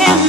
I've